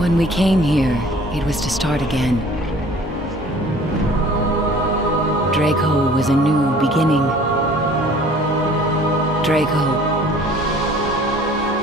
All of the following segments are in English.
When we came here, it was to start again. Draco was a new beginning. Draco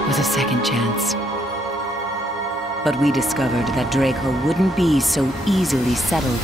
was a second chance. But we discovered that Draco wouldn't be so easily settled.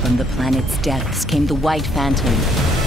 From the planet's depths came the White Phantom.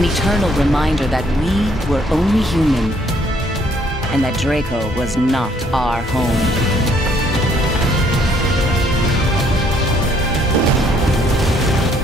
An eternal reminder that we were only human, and that Draco was not our home.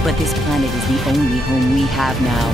But this planet is the only home we have now,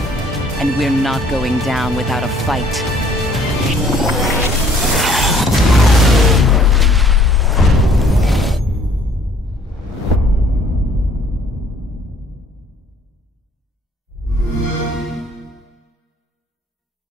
and we're not going down without a fight.